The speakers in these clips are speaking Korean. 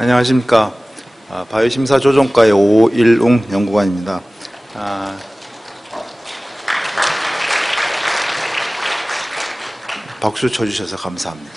안녕하십니까. 아, 바이오심사조정과의 오일웅 연구관입니다. 아, 박수 쳐주셔서 감사합니다.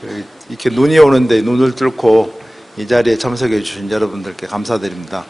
그, 이렇게 눈이 오는데 눈을 뚫고 이 자리에 참석해 주신 여러분들께 감사드립니다.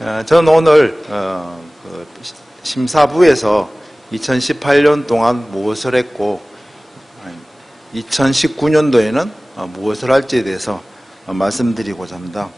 어, 저는 오늘 어, 그 심사부에서 2018년 동안 무엇을 했고 2019년도에는 어, 무엇을 할지에 대해서 말씀드리고자 합니다.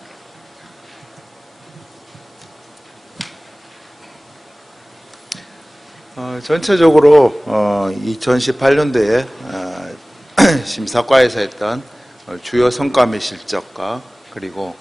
어, 전체적으로 어, 2018년도에 어, 심사과에서 했던 어, 주요 성과 및 실적과 그리고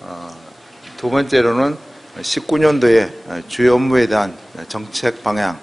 어, 두 번째로는 19년도에 주요 업무에 대한 정책 방향,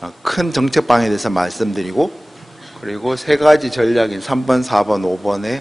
어, 큰 정책 방향에 대해서 말씀드리고 그리고 세 가지 전략인 3번, 4번, 5번의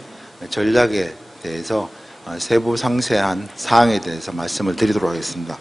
전략에 대해서 어, 세부 상세한 사항에 대해서 말씀을 드리도록 하겠습니다.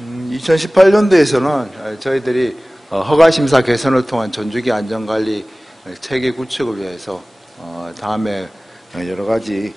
음, 2018년도에서는 저희들이 어, 허가심사 개선을 통한 전주기 안전관리 체계 구축을 위해서 어, 다음에 여러 가지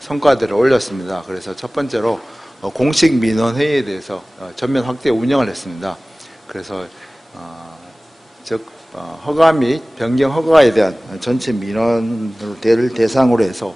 성과들을 올렸습니다. 그래서 첫 번째로 공식 민원회의에 대해서 전면 확대 운영을 했습니다. 그래서 즉 허가 및 변경 허가에 대한 전체 민원을 대상으로 해서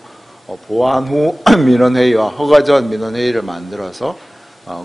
보완 후 민원회의와 허가 전 민원회의를 만들어서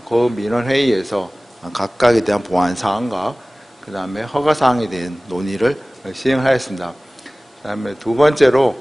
그 민원회의에서 각각에 대한 보완 사항과 그 다음에 허가 사항에 대한 논의를 시행하였습니다. 그 다음에 두 번째로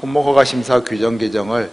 품목 허가 심사 규정 개정을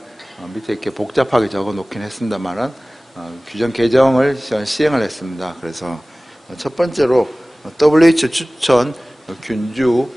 밑에 이렇게 복잡하게 적어 놓긴 했습니다만은 규정 개정을 시행을 했습니다. 그래서 첫 번째로 WHO 추천 균주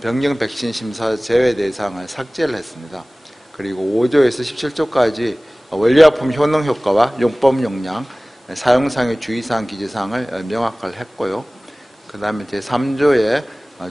병령 백신 심사 제외 대상을 삭제를 했습니다. 그리고 5조에서 17조까지 원료약품 효능 효과와 용법 용량, 사용상의 주의사항 기재사항을 명확화를 했고요. 그 다음에 제 3조에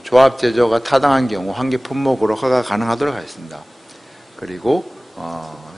조합 제조가 타당한 경우 한 개 품목으로 허가 가능하도록 하였습니다. 그리고 어,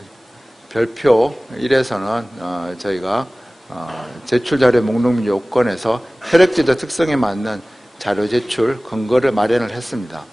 별표 1에서는 어, 저희가 어, 제출 자료 목록 및 요건에서 혈액제조 특성에 맞는 자료 제출 근거를 마련을 했습니다.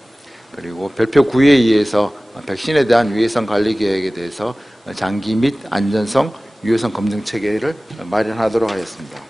그리고 별표 9에 의해서 백신에 대한 위해성 관리 계획에 대해서 장기 및 안전성, 유효성 검증 체계를 마련하도록 하였습니다.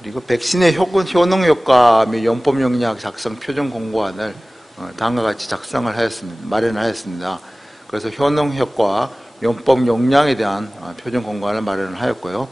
그리고 백신의 효능 효과 및 용법 용량 작성 표준 공고안을 어, 다음과 같이 작성을 하였습니다. 마련하였습니다. 그래서 효능 효과, 용법 용량에 대한 어, 표준 공고안을 마련을 하였고요.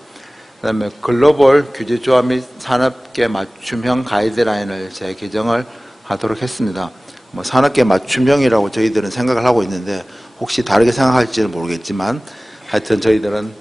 그 다음에 글로벌 규제 조합 및 산업계 맞춤형 가이드라인을 재개정을 하도록 했습니다. 뭐 산업계 맞춤형이라고 저희들은 생각을 하고 있는데 혹시 다르게 생각할지는 모르겠지만 하여튼 저희들은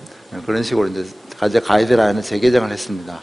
그런 식으로 이제 가제 가이드라인을 재개정을 했습니다.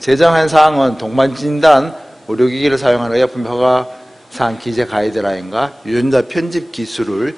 제정한 사항은 동반 진단 의료기기를 사용하는 의약품 허가 사항 기재 가이드라인과 유전자 편집 기술을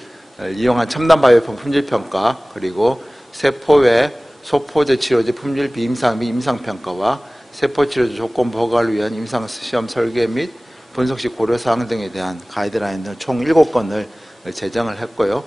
이용한 첨단 바이오품 품질 평가 그리고 세포외 소포제 치료제 품질 비임상 및 임상 평가와 세포 치료제 조건 보호를 위한 임상 시험 설계 및 분석 시 고려 사항 등에 대한 가이드라인 등총 7건을 제정을 했고요.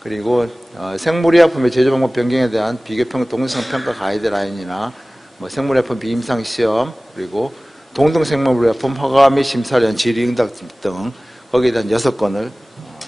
그리고 어, 생물의약품의 제조 방법 변경에 대한 비교평 동성 평가 가이드라인이나 뭐 생물의약품 비임상 시험 그리고 동등 생물의약품 허가 및 심사를 위한 질의응답 등 거기에 대한 6건을 어,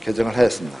개정을 하였습니다.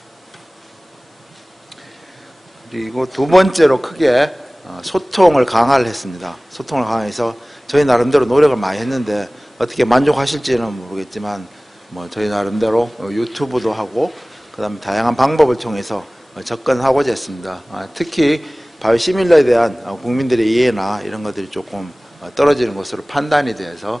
그리고 두 번째로 크게 어, 소통을 강화를 했습니다. 소통을 강화해서 저희 나름대로 노력을 많이 했는데 어떻게 만족하실지는 모르겠지만 뭐 저희 나름대로 유튜브도 하고 그다음에 다양한 방법을 통해서 접근하고자 했습니다. 아, 특히 바이오시밀러에 대한 국민들의 이해나 이런 것들이 조금 떨어지는 것으로 판단이 돼서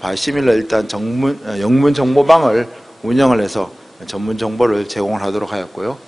바이오시밀러 일단 정문, 영문 정보방을 운영을 해서 전문 정보를 제공을 하도록 하였고요.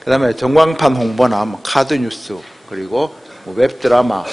그 다음에 전광판 홍보나 뭐 카드 뉴스 그리고 뭐 웹드라마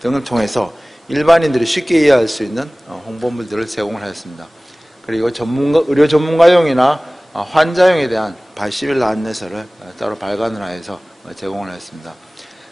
등을 통해서 일반인들이 쉽게 이해할 수 있는 어, 홍보물들을 제공을 하였습니다. 그리고 전문가, 의료 전문가용이나 어, 환자용에 대한 발시밀 안내서를 어, 따로 발간을 하여서 제공을 했습니다.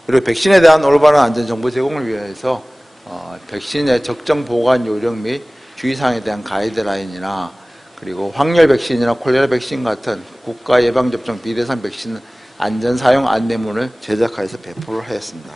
그리고 백신에 대한 올바른 안전 정보 제공을 위해서 어, 백신의 적정 보관 요령 및 주의사항에 대한 가이드라인이나 그리고 황열 백신이나 콜레라 백신 같은 국가 예방접종 비대상 백신 안전 사용 안내문을 제작하여서 배포를 하였습니다.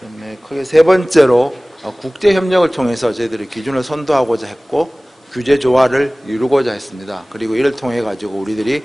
그다음에 크게 세 번째로 어, 국제 협력을 통해서 저희들이 기준을 선도하고자 했고 규제 조화를 이루고자 했습니다. 그리고 이를 통해 가지고 우리들이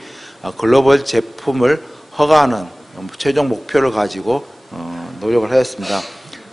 글로벌 제품을 허가하는 어, 최종 목표를 가지고 어, 노력을 하였습니다.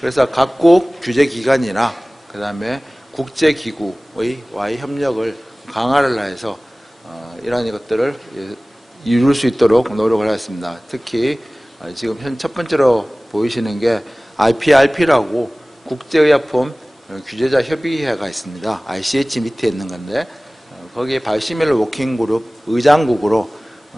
그래서 각국 규제 기관이나 그 다음에 국제 기구의 와의 협력을 강화를 해서 어, 이러한 것들을 예, 이룰 수 있도록 노력을 하였습니다. 특히 어, 지금 현 첫 번째로 보이시는 게 IPRP라고 국제의약품 어, 규제자 협의회가 있습니다. ICH 밑에 있는 건데 어, 거기에 바이시밀러 워킹그룹 의장국으로 어,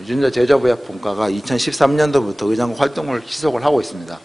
유전자 제조의약품과가 2013년도부터 의장국 활동을 지속을 하고 있습니다.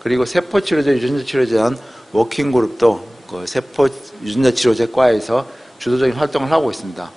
그리고 세포치료제 유전자치료제 한 워킹그룹도 그 세포 유전자치료제과에서 주도적인 활동을 하고 있습니다.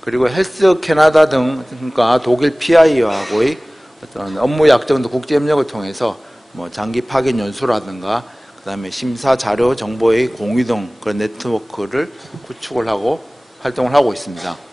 그리고 헬스 캐나다 등과 독일 PI와의 어떤 업무 약정도 국제 협력을 통해서 뭐 장기 파견 연수라든가 그다음에 심사 자료 정보의 공유 등 그런 네트워크를 구축을 하고 활동을 하고 있습니다.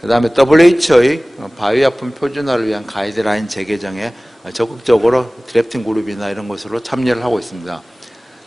그 다음에 WHO의 바이오약품 표준화를 위한 가이드라인 재개정에 적극적으로 드래프팅 그룹이나 이런 것으로 참여를 하고 있습니다.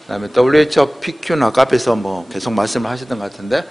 그 다음에 WHO PQ는 아까 앞에서 뭐 계속 말씀을 하셨던 것 같은데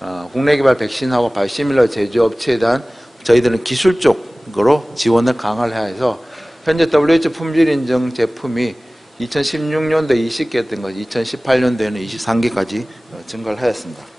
어, 국내 개발 백신하고 바이시밀러 제조업체에 대한 저희들은 기술 쪽으로 지원을 강화를 해서 현재 WHO 품질 인증 제품이 2016년도에 20개였던 것이 2018년도에는 23개까지 증가를 하였습니다.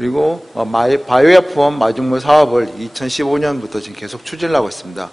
그리고 어, 바이오약품 마중물 사업을 2015년부터 지금 계속 추진을 하고 있습니다.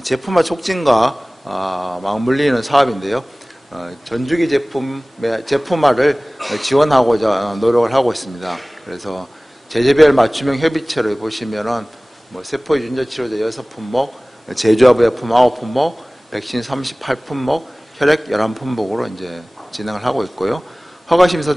제품화 촉진과 아, 맞물리는 사업인데요. 어, 전주기 제품 제품화를 지원하고자 노력을 하고 있습니다. 그래서 제재별 맞춤형 협의체를 보시면은 뭐 세포 유전자 치료제 6품목, 제조합 의약품 9품목, 백신 38품목, 혈액 11품목으로 이제 진행을 하고 있고요. 허가 심사에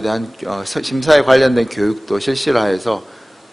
대한 어, 서- 심사에 관련된 교육도 실시를 하여서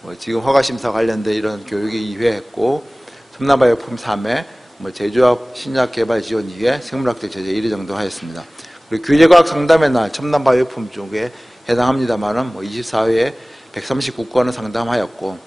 뭐 지금 허가 심사 관련된 이런 교육이 2회 했고 첨나바이오품 3회, 뭐 제조업 신약 개발 지원 2회, 생물학적 제재 1회 정도 하였습니다. 그리고 규제과학 상담의 날 첨단바이오품 쪽에 해당합니다만은 뭐 24회에 139건을 상담하였고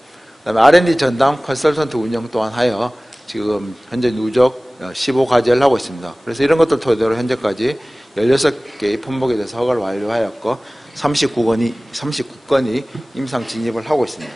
그다음에 R&D 전담 컨설턴트 운영 또한 하여 지금 현재 누적 15과제를 하고 있습니다. 그래서 이런 것들 토대로 현재까지 16개의 품목에 대해서 허가를 완료하였고 39건이 39건이 임상 진입을 하고 있습니다.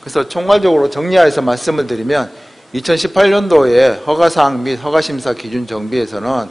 그래서 총괄적으로 정리해서 말씀을 드리면 2018년도에 허가사항 및 허가심사 기준 정비에서는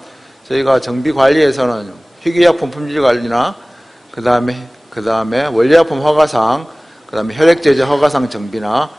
저희가 정비 관리에서는 희귀약품 품질 관리나 그 다음에 그 다음에 원료약품 허가사항, 그 다음에 혈액제제 허가사항 정비나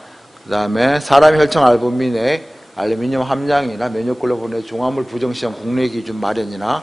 그 다음에 사람 혈청 알부민의 알루미늄 함량이나 면역글로본의 중화물 부정시험 국내 기준 마련이나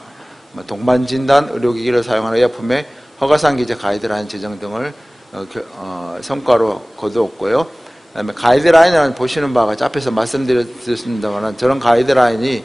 뭐 동반 진단 의료기기를 사용하는 의약품의 허가상 기재 가이드라인 제정 등을 어, 겨- 어, 성과로 거두었고요. 그다음에 가이드라인은 보시는 바와 같이 앞에서 말씀드렸습니다만 저런 가이드라인이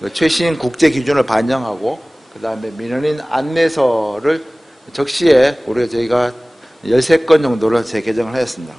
그 최신 국제 기준을 반영하고 그다음에 민원인 안내서를 적시에 우리가 저희가 13건 정도를 재개정을 하였습니다.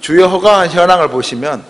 주요 허가한 현황을 보시면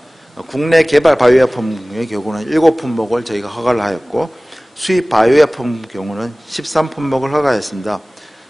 국내 개발 바이오약품의 경우는 7품목을 저희가 허가를 하였고 수입 바이오약품 경우는 13품목을 허가했습니다.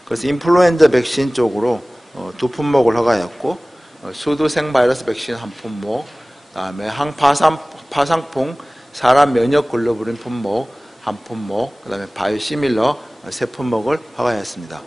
그래서 인플루엔자 백신 쪽으로 어, 두 품목을 허가했고 어, 수두 생바이러스 백신 한 품목, 그다음에 항파상 파상풍 사람 면역 글로불린 품목 한 품목, 그다음에 바이오 시밀러 세 품목을 허가했습니다.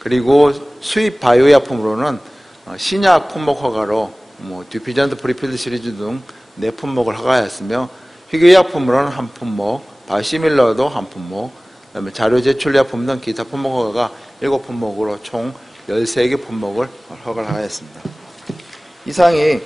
그리고 수입 바이오 약품으로는 어, 신약 품목 허가로 뭐 듀피젠트 prefilled syringe 등 네 품목을 허가했으며 희귀약품으로는 한 품목, 바이오시밀러도 한 품목, 그다음에 자료 제출약품 등 기타 품목 허가가 일곱 품목으로 총 13개 품목을 허가를 하였습니다. 이상이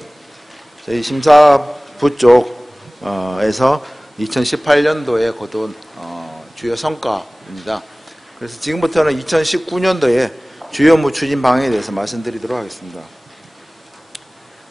저희 심사부 쪽에서 2018년도에 거둔 어, 주요 성과입니다. 그래서 지금부터는 2019년도에 주요 무 추진 방향에 대해서 말씀드리도록 하겠습니다.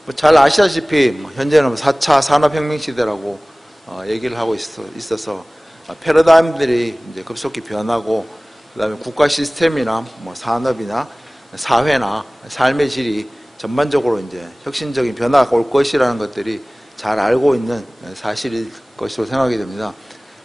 뭐잘 아시다시피 뭐 현재는 4차 산업혁명 시대라고 어, 얘기를 하고 있어, 있어서 어, 패러다임들이 이제 급속히 변하고 그다음에 국가 시스템이나 뭐 산업이나 사회나 삶의 질이 전반적으로 이제 혁신적인 변화가 올 것이라는 것들이 잘 알고 있는 사실일 것으로 생각이 됩니다.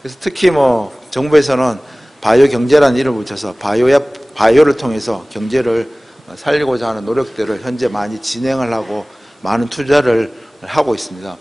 그래서 특히 뭐 정부에서는 바이오 경제라는 이름을 붙여서 바이오약 바이오를 통해서 경제를 살리고자 하는 노력들을 현재 많이 진행을 하고 많은 투자를 하고 있습니다.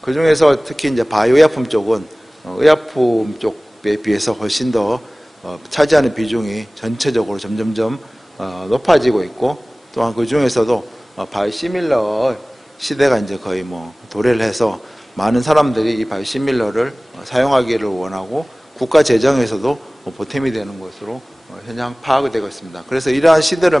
그 중에서 특히 이제 바이오의약품 쪽은 어, 의약품 쪽에 비해서 훨씬 더 어, 차지하는 비중이 전체적으로 점점점 어, 높아지고 있고 또한 그 중에서도 어, 바이시밀러 시대가 이제 거의 뭐 도래를 해서 많은 사람들이 이 바이시밀러를 어, 사용하기를 원하고 국가 재정에서도 뭐 보탬이 되는 것으로 어, 현장 파악이 되고 있습니다. 그래서 이러한 시대를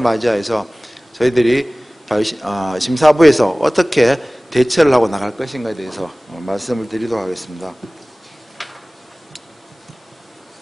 맞이해서 저희들이 아, 심사부에서 어떻게 대처를 하고 나갈 것인가에 대해서 어, 말씀을 드리도록 하겠습니다.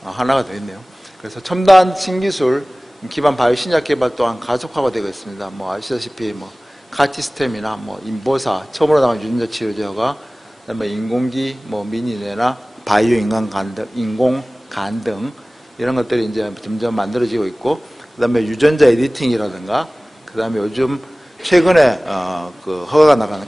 아, 하나가 더 있네요. 그래서 첨단 신기술 기반 바이오 신약 개발 또한 가속화가 되고 있습니다. 뭐 아시다시피 뭐 카티스템이나 뭐 인보사 처음으로 나온 유전자 치료제가 그다음에 인공기 뭐 미니뇌나 바이오 인간 간등 인공 간등 이런 것들이 이제 점점 만들어지고 있고 그다음에 유전자 에디팅이라든가 그다음에 요즘 최근에 어, 그 허가가 나가는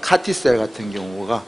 카티셀 같은 경우가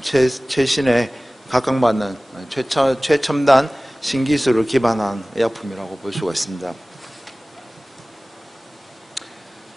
최, 최신의 각광받는 최첨, 최첨단 신기술을 기반한 의약품이라고 볼 수가 있습니다.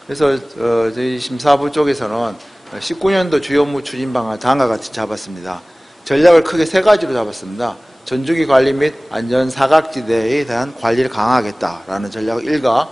그래서 어, 저희 심사부 쪽에서는 19년도 주요 업무 추진 방안 다음과 같이 잡았습니다. 전략을 크게 세 가지로 잡았습니다. 전주기 관리 및 안전 사각지대에 대한 관리를 강화하겠다라는 전략 1가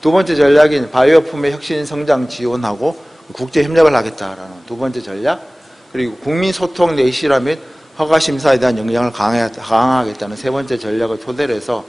두 번째 전략인 바이오 품의 혁신 성장 지원하고 국제 협력을 하겠다라는 두 번째 전략 그리고 국민 소통 내실화 및 허가 심사에 대한 역량을 강화- 강화하겠다는 세 번째 전략을 토대로 해서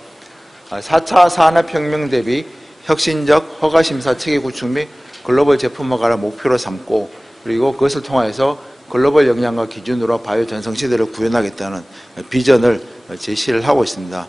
4차 산업혁명 대비 혁신적 허가 심사 체계 구축 및 글로벌 제품 허가를 목표로 삼고 그리고 그것을 통해서 글로벌 역량과 기준으로 바이오 전성 시대를 구현하겠다는 비전을 제시를 하고 있습니다.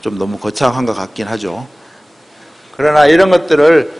좀 너무 거창한 것 같긴 하죠. 그러나 이런 것들을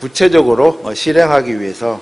구체적으로 실행하기 위해서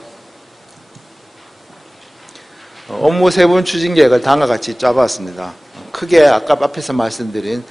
업무 세분 추진 계획을 다음과 같이 짜봤습니다. 크게 아까 앞에서 말씀드린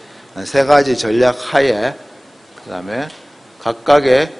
세 가지 전략 하에 그다음에 각각의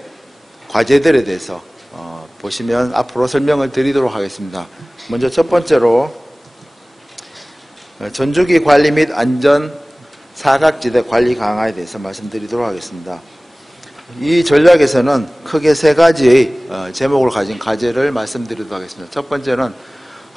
과제들에 대해서 어, 보시면 앞으로 설명을 드리도록 하겠습니다. 먼저 첫 번째로 어, 전주기 관리 및 안전 사각지대 관리 강화에 대해서 말씀드리도록 하겠습니다. 이 전략에서는 크게 세 가지의 어, 제목을 가진 과제를 말씀드리도록 하겠습니다. 첫 번째는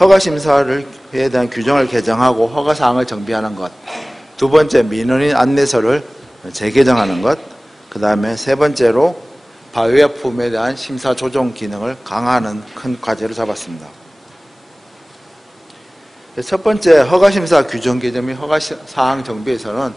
허가 심사를 에 대한 규정을 개정하고 허가 사항을 정비하는 것. 두 번째 민원인 안내서를 재개정하는 것. 그 다음에 세 번째로 바이오약품에 대한 심사 조정 기능을 강화하는 큰 과제를 잡았습니다. 첫 번째 허가 심사 규정 개정 및 허가 시- 사항 정비에서는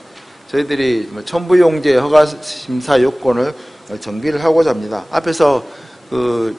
저희들이 뭐 첨부용제 허가 심사 요건을 정비를 하고자 합니다. 앞에서 그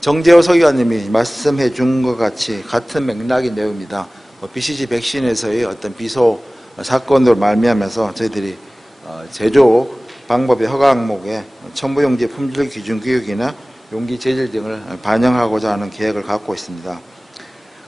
정재호 서기관님이 말씀해 준 것 같이 같은 맥락의 내용입니다. 뭐 BCG 백신에서의 어떤 비소 사건으로 말미암아서 저희들이 어, 제조 방법의 허가 항목에 첨부용지 품질 기준 교육이나 용기 재질 등을 반영하고자 하는 계획을 갖고 있습니다.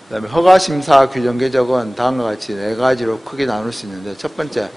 그 다음에 허가 심사 규정 개정은 다음과 같이 네 가지로 크게 나눌 수 있는데 첫 번째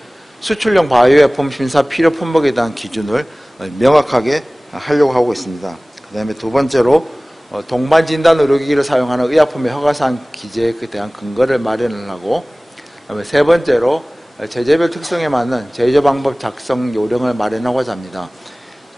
수출용 바이오약품 심사 필요 품목에 대한 기준을 명확하게 하려고 하고 있습니다. 그 다음에 두 번째로 어, 동반 진단 의료기기를 사용하는 의약품의 허가사항 기재에 대한 근거를 마련을 하고 그다음에 세 번째로 제재별 특성에 맞는 제조 방법 작성 요령을 마련하고자 합니다.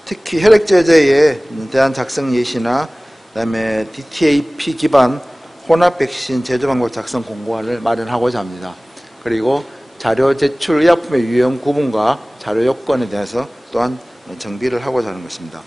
특히 혈액 제제에 대한 작성 예시나 그다음에 DTAP 기반 혼합 백신 제조 방법 작성 공고안을 마련하고자 합니다. 그리고 자료 제출 의약품의 유형 구분과 자료 요건에 대해서 또한 정비를 하고자 하는 것입니다.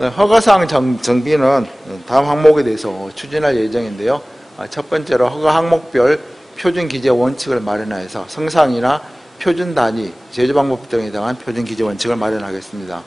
허가사항 정, 정비는 다음 항목에 대해서 추진할 예정인데요. 아, 첫 번째로 허가 항목별 표준 기재 원칙을 마련하여서 성상이나 표준 단위, 제조 방법 등에 대한 표준 기재 원칙을 마련하겠습니다.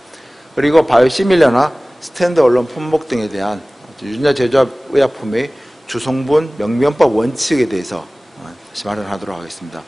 그리고 바이오시밀러나 스탠드 언론 품목 등에 대한 유전자 제조합 의약품의 주성분 명명법 원칙에 대해서 어, 다시 마련하도록 하겠습니다.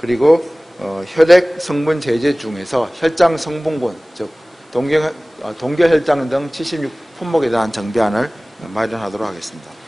그리고 어, 혈액 성분 제제 중에서 혈장 성분군, 즉 동경, 어, 동결 혈장 등 76 품목에 대한 정비안을 마련하도록 하겠습니다.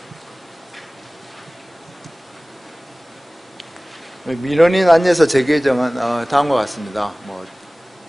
민원인 안내서 재개정은 어, 다음과 같습니다. 뭐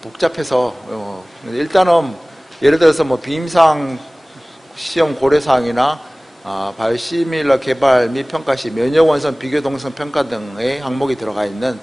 복잡해서 어, 일단은 예를 들어서 뭐 비임상 시험 고려사항이나 아, 바이오시밀러 개발 및 평가 시 면역 원성 비교 동성 평가 등의 항목이 들어가 있는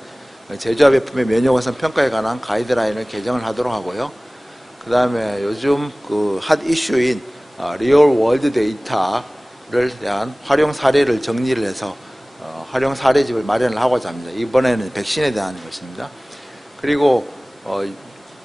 재조합 제품의 면역원성 평가에 관한 가이드라인을 개정을 하도록 하고요. 그 다음에 요즘 그 핫 이슈인 real world data 대한 활용 사례를 정리를 해서 어, 활용 사례집을 마련을 하고자 합니다. 이번에는 백신에 대한 것입니다. 그리고 어,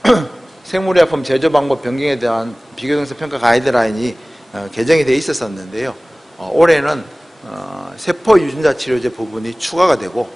생물의약품 제조 방법 변경에 대한 비교동등성 평가 가이드라인이 어, 개정이 돼 있었었는데요. 어, 올해는 어, 세포 유전자 치료제 부분이 추가가 되고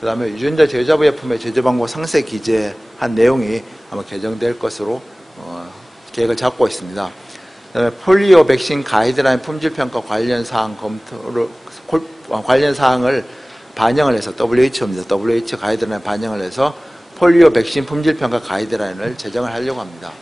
그 다음에 유전자 제조부 제품의 제조 방법 상세 기재한 내용이 아마 개정될 것으로 어, 계획을 잡고 있습니다. 그다음에 폴리오 백신 가이드라인 품질 평가 관련 사항 검토를 관련 사항을 반영을 해서 WHO입니다. WHO 가이드라인 반영을 해서 폴리오 백신 품질 평가 가이드라인을 제정을 하려고 합니다.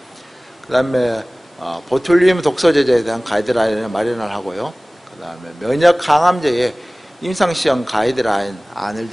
그다음에 어, 보툴리움 독소 제제에 대한 가이드라인을 마련을 하고요. 그다음에 면역 항암제의 임상 시험 가이드라인 안을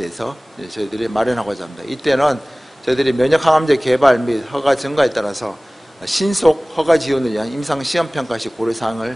이제 저희들이 마련하고자 합니다. 이때는 저희들이 면역 항암제 개발 및 허가 증가에 따라서 신속 허가 지원을 위한 임상 시험 평가식 고려 사항을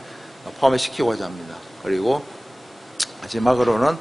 포함시키고자 합니다. 그리고 마지막으로는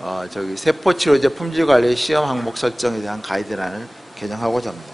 어, 저기 세포 치료제 품질 관리 시험 항목 설정에 대한 가이드라인을 개정하고자 합니다.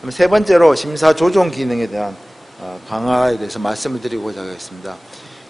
그럼 세 번째로 심사 조정 기능에 대한 어, 강화에 대해서 말씀을 드리고자 하겠습니다.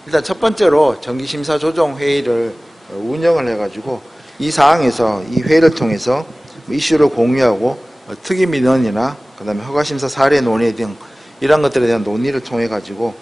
일단 첫 번째로 정기 심사 조정 회의를 어, 운영을 해가지고 이 사항에서 이 회의를 통해서 뭐 이슈를 공유하고 어, 특임 민원이나 그다음에 허가 심사 사례 논의 등 이런 것들에 대한 논의를 통해 가지고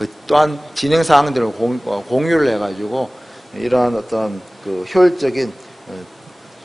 그 또한 진행 사항들을 공, 어, 공유를 해가지고 이러한 어떤 그 효율적인 어,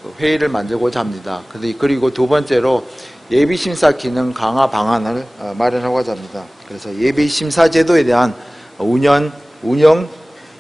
그 회의를 만들고자 합니다. 그리고 두 번째로 예비 심사 기능 강화 방안을 어, 마련하고자 합니다. 그래서 예비 심사 제도에 대한 운영 운영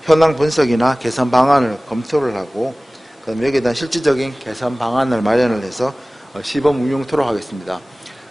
현황 분석이나 개선 방안을 검토를 하고 그다음 여기에 대한 실질적인 개선 방안을 마련을 해서 어, 시범 운영토록 하겠습니다.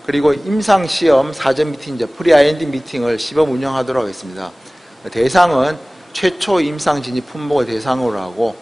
그리고 임상 시험 사전 미팅 이제 pre-IND meeting을 시범 운영하도록 하겠습니다. 대상은 최초 임상 진입 품목을 대상으로 하고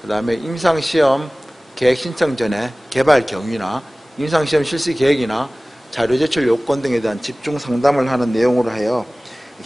그 다음에 임상 시험 계획 신청 전에 개발 경위나 임상 시험 실시 계획이나 자료 제출 요건 등에 대한 집중 상담을 하는 내용으로 하여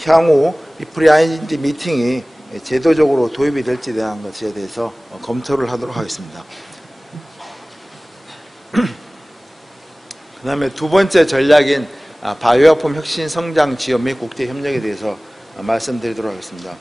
향후 이 pre-IND meeting이 제도적으로 도입이 될지에 대한 것에 대해서 어, 검토를 하도록 하겠습니다. 그 다음에 두 번째 전략인 아, 바이오약품 혁신 성장 지원 및 국제 협력에 대해서 어, 말씀드리도록 하겠습니다.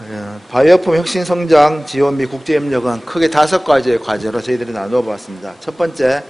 어, 바이오약품 혁신 성장 지원 및 국제 협력은 크게 다섯 가지의 과제로 저희들이 나누어 보았습니다. 첫 번째,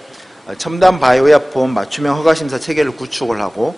어, 첨단 바이오약품 맞춤형 허가 심사 체계를 구축을 하고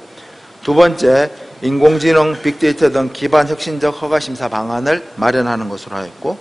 두 번째, 인공지능, 빅데이터 등 기반 혁신적 허가 심사 방안을 마련하는 것으로 하였고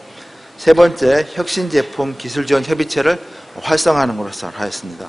세 번째, 혁신 제품 기술 지원 협의체를 활성화하는 것으로 하였습니다.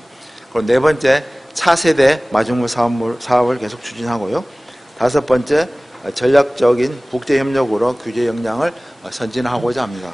그리고 네 번째, 차세대 마중물 사업물, 사업을 계속 추진하고요. 다섯 번째, 전략적인 국제 협력으로 규제 역량을 선진하고자 합니다.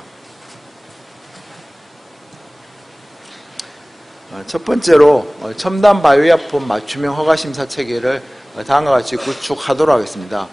어, 첫 번째로 어, 첨단 바이오약품 맞춤형 허가 심사 체계를 어, 다음과 같이 구축하도록 하겠습니다.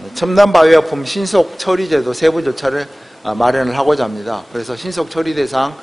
어, 첨단 바이오약품 신속 처리 제도 세부 절차를 어, 마련을 하고자 합니다. 그래서 신속 처리 대상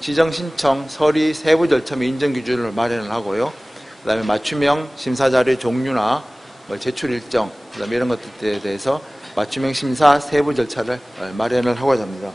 지정 신청, 서리, 세부 절차 및 인정 기준을 마련을 하고요. 그다음에 맞춤형 심사 자료의 종류나 뭐 제출 일정, 그다음에 이런 것들에 대해서 맞춤형 심사 세부 절차를 어, 마련을 하고자 합니다.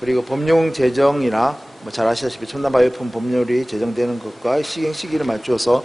그리고 법령 제정이나 뭐잘 아시다시피 첨단 바이오품 법률이 제정되는 것과 시행 시기를 맞추어서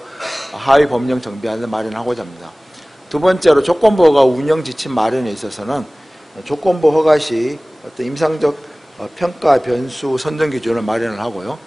하위 법령 정비안을 마련하고자 합니다. 두 번째로 조건부 허가 운영 지침 마련에 있어서는 조건부 허가 시 어떤 임상적 어, 평가 변수 선정 기준을 마련을 하고요.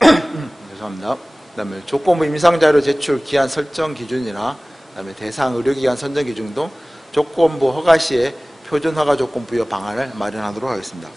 죄송합니다. 그다음에 조건부 임상 자료 제출 기한 설정 기준이나 그다음에 대상 의료기관 선정 기준도 조건부 허가 시에 표준 허가 조건 부여 방안을 마련하도록 하겠습니다.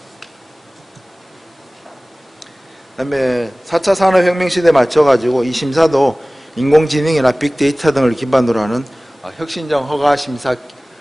그다음에 4차 산업혁명 시대에 맞춰가지고 이 심사도 인공지능이나 빅데이터 등을 기반으로 하는 어, 혁신적 허가 심사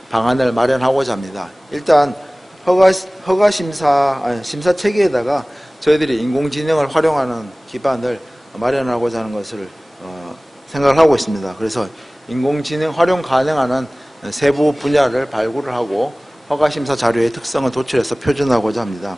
방안을 마련하고자 합니다. 일단 허가 허가 심사 아니, 심사 체계에다가 저희들이 인공지능을 활용하는 기반을 마련하고자 하는 것을 어, 생각을 하고 있습니다. 그래서 인공지능 활용 가능한 세부 분야를 발굴을 하고 허가 심사 자료의 특성을 도출해서 표준화하고자 합니다.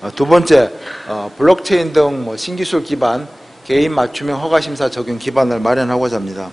어, 두 번째, 어, 블록체인 등 뭐 신기술 기반 개인 맞춤형 허가 심사 적용 기반을 마련하고자 합니다.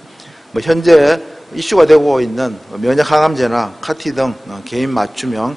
뭐 현재 이슈가 되고 있는 면역 항암제나 CAR-T 등 어, 개인 맞춤형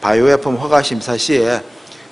바이오약품 허가 심사 시에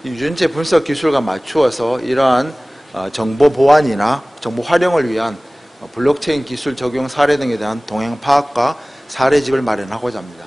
이 유전체 분석 기술과 맞추어서 이러한 어, 정보 보안이나 정보 활용을 위한 어, 블록체인 기술 적용 사례 등에 대한 동향 파악과 사례집을 마련하고자 합니다.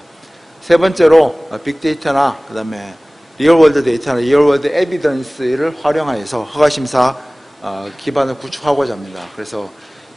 세 번째로 어, 빅데이터나 그다음에 real world data나 real world evidence를 활용하여서 허가 심사 어, 기반을 구축하고자 합니다. 그래서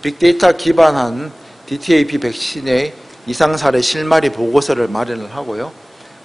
빅데이터 기반한 DTAP 백신의 이상 사례 실마리 보고서를 마련을 하고요.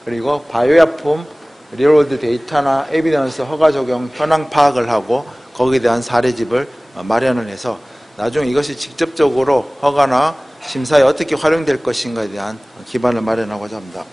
그리고 바이오약품 real world data나 evidence 허가 적용 현황 파악을 하고 거기에 대한 사례집을 어, 마련을 해서 나중에 이것이 직접적으로 허가나 심사에 어떻게 활용될 것인가에 대한 기반을 마련하고자 합니다.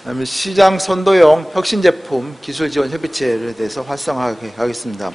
그다음에 시장 선도용 혁신 제품 기술 지원 협의체에 대해서 활성화하겠습니다.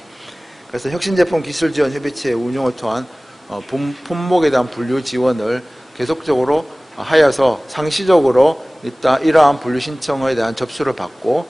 그래서 혁신 제품 기술 지원 협의체 운영을 통한 어, 품- 품목에 대한 분류 지원을 계속적으로 하여서 상시적으로 일단 이러한 분류 신청에 대한 접수를 받고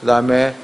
그 다음에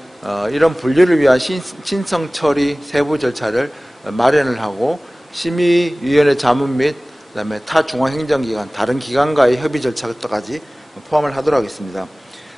이런 분류를 위한 신- 신청 처리 세부 절차를 마련을 하고 심의위원회 자문 및 그다음에 타 중앙행정기관 다른 기관과의 협의 절차까지 포함을 하도록 하겠습니다.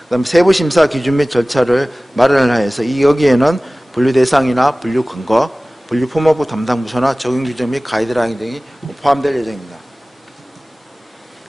그다음 세부 심사 기준 및 절차를 마련을 하여서 이 여기에는 분류 대상이나 분류 근거, 분류 품목부 담당 부서나 적용 규정 및 가이드라인 등이 포함될 예정입니다.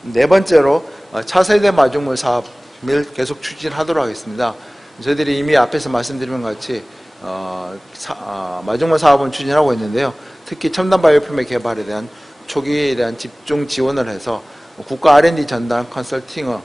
네 번째로 어, 차세대 마중물 사업을 계속 추진하도록 하겠습니다. 저희들이 이미 앞에서 말씀드린 것 같이 어, 사- 어, 마중물 사업은 추진하고 있는데요. 특히 첨단 바이오품의 개발에 대한 초기에 대한 집중 지원을 해서 국가 R&D 전담 컨설팅과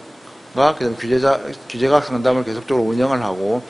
그다음 규제자 규제각 상담을 계속적으로 운영을 하고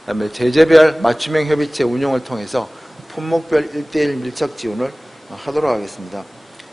그다음에 제재별 맞춤형 협의체 운영을 통해서 품목별 1대1 밀착 지원을 하도록 하겠습니다.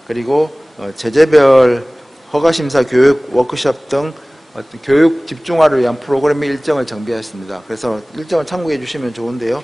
그리고 어, 제재별 허가심사 교육 워크숍 등 어떤 교육 집중화를 위한 프로그램의 일정을 정비했습니다. 그래서 일정을 참고해 주시면 좋은데요.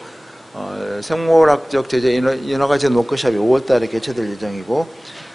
어, 생물학적 제제 인허, 전 워크숍이 5월 달에 개최될 예정이고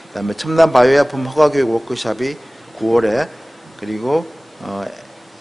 그다음에 첨단 바이오약품 허가 교육 워크숍이 9월에 그리고 어,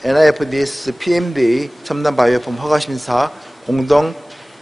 NIFDS PMDA 첨단 바이오약품 허가 심사 공동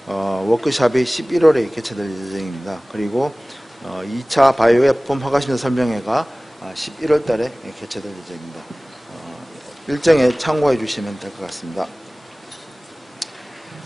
어, 워크숍이 11월에 개최될 예정입니다. 그리고 어, 2차 바이오약품 허가 심사 설명회가 11월 달에 개최될 예정입니다. 어, 일정에 참고해 주시면 될 것 같습니다.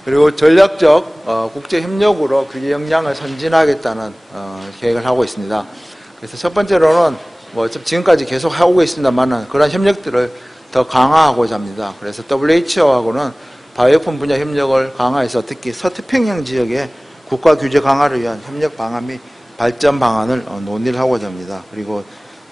그리고 전략적 어, 국제 협력으로 규제 역량을 선진하겠다는 어, 계획을 하고 있습니다. 그래서 첫 번째로는 뭐 지금까지 계속 하고 있습니다만은 그런 협력들을 더 강화하고자 합니다. 그래서 WHO하고는 바이오품 분야 협력을 강화해서 특히 서태평양 지역의 국가 규제 강화를 위한 협력 방안 및 발전 방안을 어, 논의를 하고자 합니다. 그리고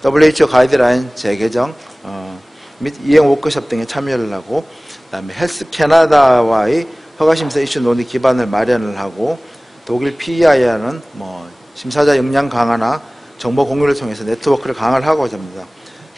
WHO 가이드라인 재개정 어, 및 이행 워크숍 등에 참여를 하고 그다음에 헬스 캐나다와의 허가심사 이슈 논의 기반을 마련을 하고 독일 PEI와는 뭐 심사자 역량 강화나 정보 공유를 통해서 네트워크를 강화를 하고자 합니다.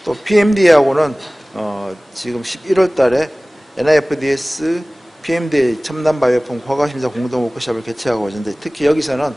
또 PMDA하고는 어, 지금 11월 달에 NIFDS PMDA 첨단 바이오품 허가심사 공동 워크숍을 개최하고 있는데 특히 여기서는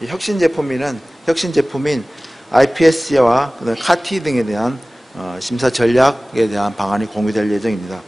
이 혁신 제품이는 혁신 제품인 IPS와 카티 등에 대한 어, 심사 전략에 대한 방안이 공유될 예정입니다.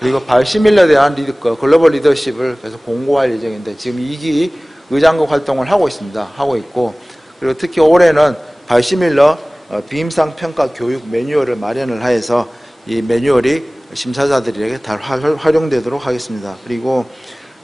그리고 바이오시밀러에 대한 리더, 그 글로벌 리더십을 계속 공고할 예정인데 지금 2기 의장국 활동을 하고 있습니다. 하고 있고 그리고 특히 올해는 바이오시밀러 어, 비임상 평가 교육 매뉴얼을 마련을 하여서 이 매뉴얼이 심사자들에게 다 활- 활용되도록 하겠습니다. 그리고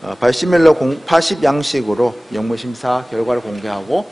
어, 바이오시밀러 공, 80 양식으로 영문 심사 결과를 공개하고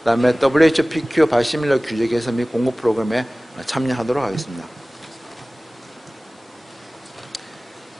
그다음에 WHO PQ 바이오시밀러 규제 개선 및 공급 프로그램에 참여하도록 하겠습니다.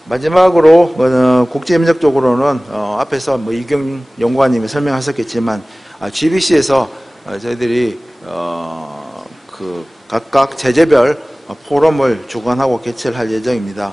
마지막으로 어, 국제협력 쪽으로는 어, 앞에서 뭐 이경 연구관님이 설명하셨겠지만 아, GBC에서 어, 저희들이 어, 그 각각 제재별 어, 포럼을 주관하고 개최를 할 예정입니다.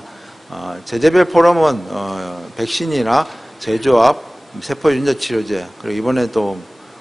어, 제재별 포럼은 어, 백신이나 제조합, 세포윤적 치료제 그리고 이번에 또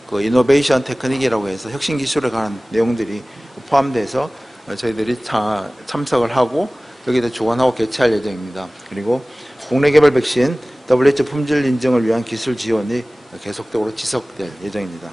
그 이노베이션 테크닉이라고 해서 혁신 기술에 관한 내용들이 포함돼서 어, 저희들이 차- 참석을 하고 여기다 주관하고 개최할 예정입니다. 그리고 국내 개발 백신 WHO 품질 인증을 위한 기술 지원이 계속적으로 지속될 예정입니다.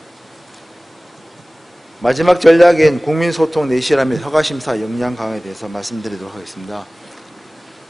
마지막 전략인 국민소통 내실화 및 허가심사 역량 강화에 대해서 말씀드리도록 하겠습니다.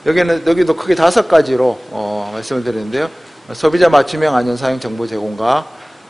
여기는 여기도 크게 다섯 가지로 어, 말씀을 드리는데요. 소비자 맞춤형 안전 사용 정보 제공과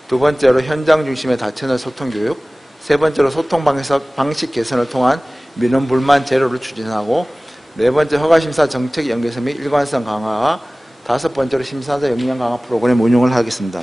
두 번째로 현장 중심의 다채널 소통 교육, 세 번째로 소통 방식, 개선을 통한 민원 불만 제로를 추진하고 네 번째 허가심사 정책 연계성 및 일관성 강화와 다섯 번째로 심사자 역량 강화 프로그램 운용을 하겠습니다.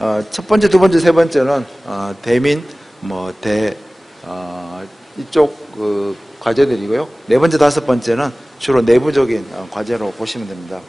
어, 첫 번째, 두 번째, 세 번째는 어, 대민, 뭐 대, 어, 이쪽 그 과제들이고요. 네 번째, 다섯 번째는 주로 내부적인 어, 과제로 보시면 됩니다.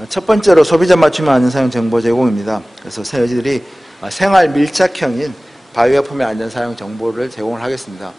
어, 첫 번째로 소비자 맞춤형 안전사용 정보 제공입니다. 그래서 저희들이 어, 생활 밀착형인 바이오품의 안전사용 정보를 제공을 하겠습니다.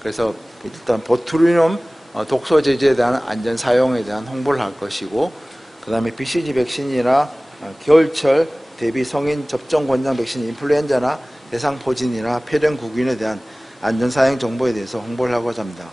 그래서 일단 보투리눔 어, 독소 제조에 대한 안전 사용에 대한 홍보를 할 것이고 그 다음에 BCG 백신이나 어, 겨울철 대비 성인 접종 권장 백신 인플루엔자나 대상 포진이나 폐렴 구균에 대한 안전 사용 정보에 대해서 홍보를 하고자 합니다.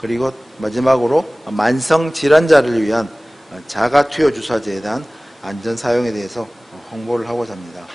그리고 마지막으로 만성 질환자를 위한 어, 자가 투여 주사제에 대한 안전 사용에 대해서 홍보를 하고자 합니다.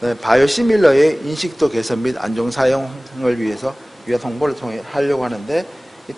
네, 바이오시밀러의 인식도 개선 및 안정 사용을 위해서 위한 홍보를 통해 하려고 하는데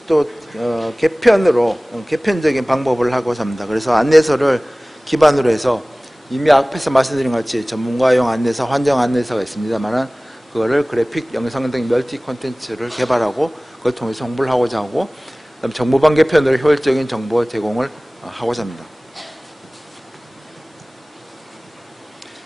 또 어, 개편으로 어, 개편적인 방법을 하고자 합니다. 그래서 안내서를 기반으로 해서 이미 앞에서 말씀드린 것 같이 전문가용 안내서, 환경 안내서가 있습니다만은 그거를 그래픽, 영상 등 멀티 콘텐츠를 개발하고 그걸 통해서 홍보를 하고자 하고 그다음 정보방 개편으로 효율적인 정보 제공을 어, 하고자 합니다.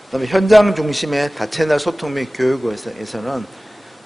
그다음에 현장 중심의 다채널 소통 및 교육에서는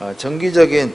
어, 정기적인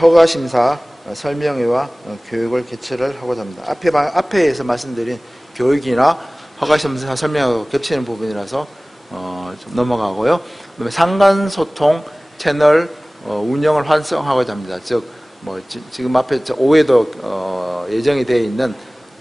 허가 심사 어, 설명회와 어, 교육을 개최를 하고자 합니다. 앞에 앞에서 말씀드린 교육이나 허가 심사 설명하고 겹치는 부분이라서 어, 좀 넘어가고요. 그다음에 상간 소통 채널 어, 운영을 활성화하고자 합니다. 즉, 뭐 지, 금 앞에 5회도 어, 예정이 되어 있는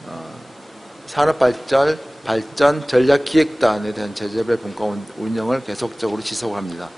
어, 산업발전 발전 전략기획단에 대한 제재별 분과 운영을 계속적으로 지속합니다.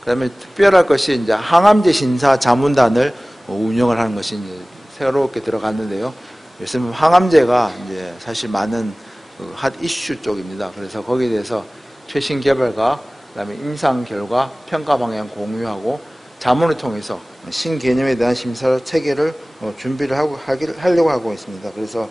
그 다음에 특별할 것이 이제 항암제 신사 자문단을 운영을 하는 것이 이제 새롭게 들어갔는데요. 요즘 항암제가 이제 사실 많은 그 핫 이슈 쪽입니다. 그래서 거기에 대해서 최신 개발과 그다음에 임상 결과 평가 방향 공유하고 자문을 통해서 신개념에 대한 심사 체계를 어, 준비를 하고 하기를 하려고 하고 있습니다. 그래서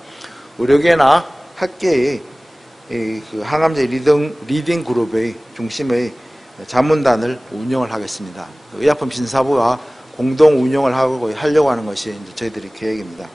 의료계나 학계의 그 항암제 leading, leading group의 중심의 자문단을 운영을 하겠습니다. 의약품 신사부와 공동 운영을 하고 하려고 하는 것이 저희들의 계획입니다.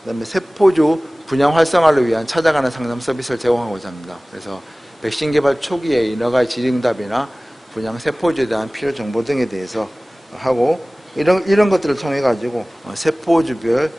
그다음에 세포주 분양 활성화를 위한 찾아가는 상담 서비스를 제공하고자 합니다. 그래서 백신 개발 초기에 인허가의 질응답이나 분양 세포주에 대한 필요 정보 등에 대해서 하고 이런 이런 것들을 통해 가지고 세포주별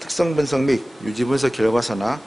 특성 분석 및 유지 분석 결과서나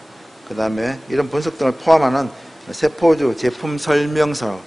그 다음에 이런 분석 등을 포함하는 세포주 제품 설명서와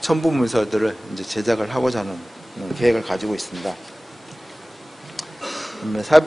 첨부 문서들을 이제 제작을 하고자 하는 계획을 가지고 있습니다.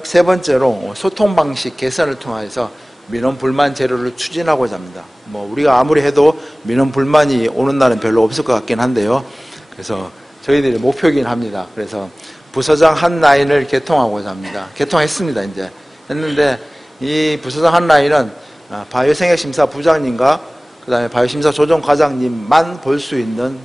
세 번째로 소통 방식 개선을 통해서 민원 불만 제로를 추진하고자 합니다. 뭐 우리가 아무리 해도 민원 불만이 오는 날은 별로 없을 것 같긴 한데요. 그래서 저희들이 목표이긴 합니다. 그래서 부서장 한 라인을 개통하고자 합니다. 개통했습니다. 이제 했는데 이 부서장 한 라인은 아, 바이오생약심사 부장님과 그 다음에 바이오심사 조정과장님만 볼 수 있는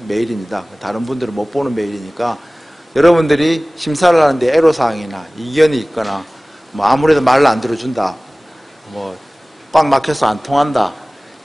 메일입니다. 다른 분들은 못 보는 메일이니까 여러분들이 심사를 하는데 애로사항이나 이견이 있거나 뭐 아무래도 말을 안 들어준다. 뭐 꽉 막혀서 안 통한다.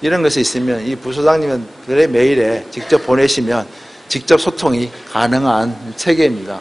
이런 것이 있으면 이 부소장님들의 메일에 직접 보내시면 직접 소통이 가능한 체계입니다.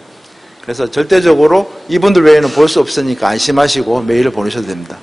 그래서 절대적으로 이분들 외에는 볼 수 없으니까 안심하시고 메일을 보내셔도 됩니다.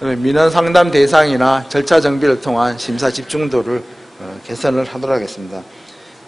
민원 상담 대상이나 절차 정비를 통한 심사 집중도를 어, 개선을 하도록 하겠습니다.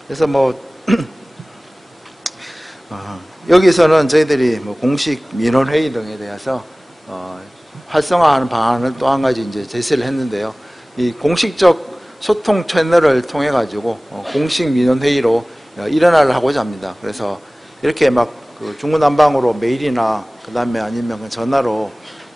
그래서 뭐 어, 여기서는 저희들이 뭐 공식 민원 회의 등에 대해서 어, 활성화하는 방안을 또 한 가지 이제 제시를 했는데요. 이 공식적 소통 채널을 통해 가지고 어, 공식 민원 회의로 어, 일어나를 하고자 합니다. 그래서 이렇게 막 그 중구난방으로 메일이나 그 다음에 아니면 전화로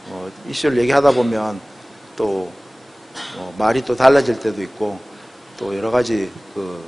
어, 이슈를 얘기하다 보면 또 어, 말이 또 달라질 때도 있고 또 여러 가지 그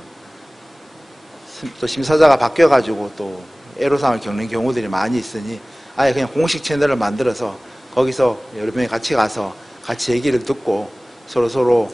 또 심사자가 바뀌어 가지고 또 애로사항을 겪는 경우들이 많이 있으니 아예 그냥 공식 채널을 만들어서 거기서 여러 명이 같이 가서 같이 얘기를 듣고 서로 서로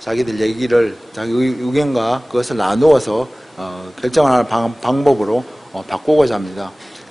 자기들 얘기를 자기 의견과 그것을 나누어서 어, 결정하는 방, 법으로 어, 바꾸고자 합니다.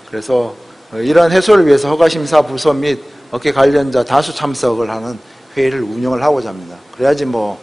그래서 어, 이러한 해소를 위해서 허가심사 부서 및 업계 관련자 다수 참석을 하는 회의를 운영을 하고자 합니다. 그래야지 뭐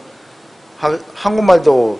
하, 한국말도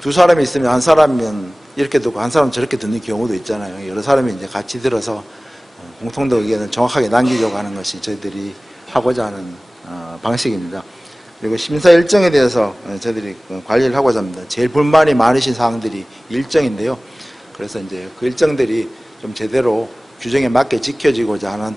두 사람이 있으면 한 사람은 이렇게 듣고 한 사람은 저렇게 듣는 경우도 있잖아요. 여러 사람이 이제 같이 들어서 어, 공통된 의견을 정확하게 남기려고 하는 것이 저희들이 하고자 하는 어, 방식입니다. 그리고 심사 일정에 대해서 어, 저희들이 어, 관리를 하고자 합니다. 제일 불만이 많으신 사항들이 일정인데요. 그래서 이제 그 일정들이 좀 제대로 규정에 맞게 지켜지고자 하는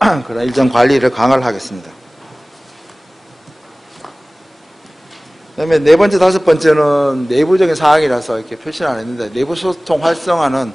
어, 그런 일정 관리를 강화를 하겠습니다. 그다음에 네 번째, 다섯 번째는 내부적인 사항이라서 이렇게 표시는 안 했는데 내부 소통 활성화는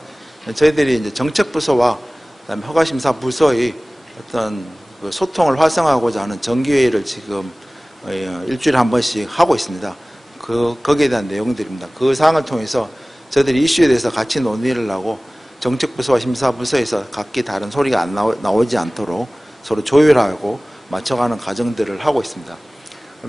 저희들이 이제 정책 부서와 그다음에 허가심사 부서의 어떤 그 소통을 활성화하고자 하는 정기회의를 지금 어, 일주일에 한 번씩 하고 있습니다. 그 거기에 대한 내용들입니다. 그 사항을 통해서 저희들이 이슈에 대해서 같이 논의를 하고 정책부서와 심사부서에서 각기 다른 소리가 안 나오, 나오지 않도록 서로 조율하고 맞춰가는 과정들을 하고 있습니다.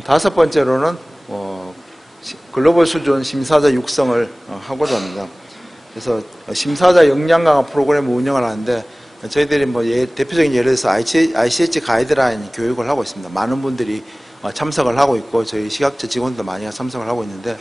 다섯 번째로는 어, 시- 글로벌 수준 심사자 육성을 어, 하고자 합니다. 그래서 심사자 역량 강화 프로그램을 운영을 하는데 저희들이 뭐 예- 대표적인 예를 들어서 ICH 가이드라인 교육을 하고 있습니다. 많은 분들이 어, 참석을 하고 있고 저희 시각처 직원도 많이 참석을 하고 있는데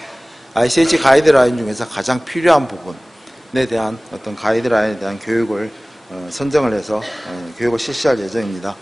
ICH 가이드라인 중에서 가장 필요한 부분에 대한 어떤 가이드라인에 대한 교육을 어, 선정을 해서 어, 교육을 실시할 예정입니다.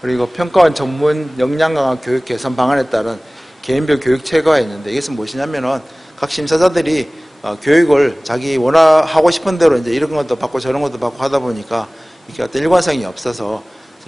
그리고 평가원 전문 역량 강화 교육 개선 방안에 따른 개인별 교육 체계가 있는데 이것은 무엇이냐면은 각 심사자들이 어, 교육을 자기 원하 하고 싶은 대로 이제 이런 것도 받고 저런 것도 받고 하다 보니까 이렇게 어떤 일관성이 없어서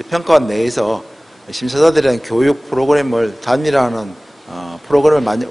평가원 내에서 심사자들에 대한 교육 프로그램을 단일화하는 어, 프로그램을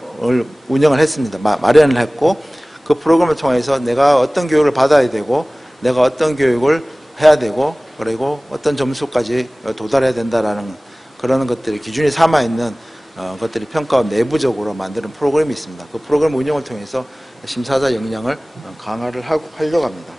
운영을 했습니다. 마, 마련을 했고 그 프로그램을 통해서 내가 어떤 교육을 받아야 되고 내가 어떤 교육을 해야 되고 그리고 어떤 점수까지 도달해야 된다라는 그런 것들이 기준이 삼아 있는 어, 것들이 평가 내부적으로 만드는 프로그램이 있습니다. 그 프로그램 운영을 통해서 심사자 역량을 어, 강화를 하려고 합니다.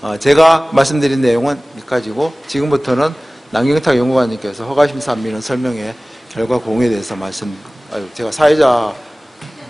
어, 제가 말씀드린 내용은 여기까지고 지금부터는 남경탁 연구관님께서 허가심사 민원 설명회 결과 공유에 대해서 말씀, 아유, 제가 사회자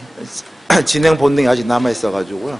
진행 본능이 아직 남아 있어가지고요.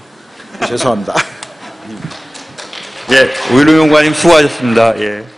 죄송합니다. 예, 오일호 연구관님 수고하셨습니다. 예.